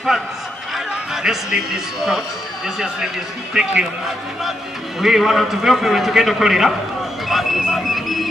funds. Let's leave this court. Let's just leave this. Thank you. We want to help you to get the it up.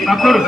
Makuru.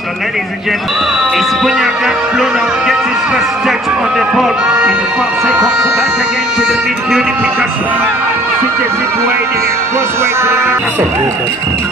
So ladies and gentlemen, it's Bunyaga Bruno gets his first touch on the ball in the fourth second. Back again to the midfield Picasso. Switches it wide again. Goes wide to the left.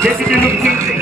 David Lukinzi.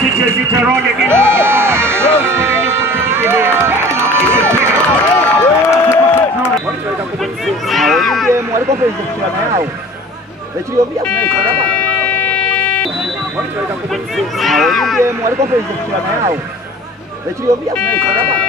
Switches it around again. Olha como fez profissional. Eu tirei o avião, né? Isso era bom. Olha como fez profissional. Eu tirei o avião, né? Isso era bom.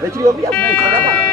Eu tirei o avião, né? Isso era bom.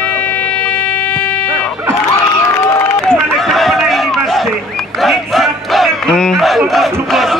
Mm.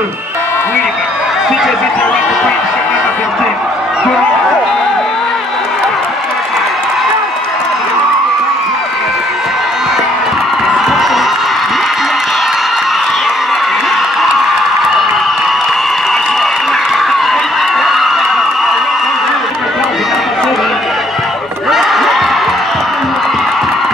Switches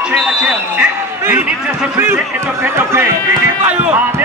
He needs us to why, why?